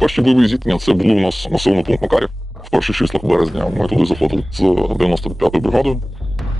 Перші бойові зіткнення це були у нас населений пункт Макарів. В перших числах березня ми туди заходили з 95-ю бригадою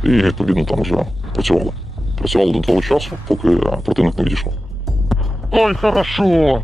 і відповідно там вже працювали. Працювали до того часу, поки е, противник не відійшов. Ой, хорошо.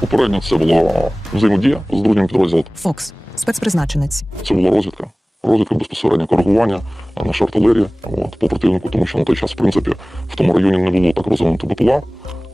Попередньо це була взаємодія з другим підрозділом. Фокс, спецпризначенець. Це була розвідка. Розвідка безпосередньо коригування наша артилерія от, по противнику, тому що на той час, в принципі, в тому районі не було так розвинуто БПЛА.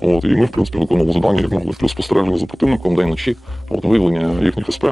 От, і ми, в принципі, виконували завдання, як могли, плюс спостереження за противником день ночі, от, виявлення їхніх СП,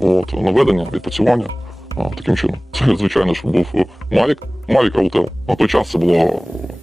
от, наведення, відпрацювання. А, таким чином. Це, звичайно ж, був е, Mavic, Mavic Autel. На той час це була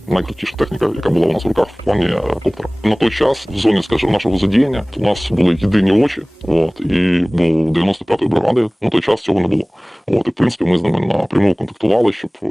найкрутіша техніка, яка була у нас в руках в плані е, коптера. На той час, в зоні, скажімо, нашого задіяння, у нас були єдині очі, от, і був 95-ї бригади. На той час цього не було. От, і, в принципі, ми з ними напряму контактували, щоб е,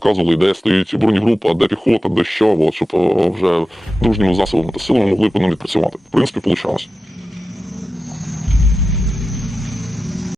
показували, де стоїть бронегрупа, де піхота, де що, от, щоб е, вже дружніми засобами та силами могли по ним відпрацювати. В принципі, вийшло.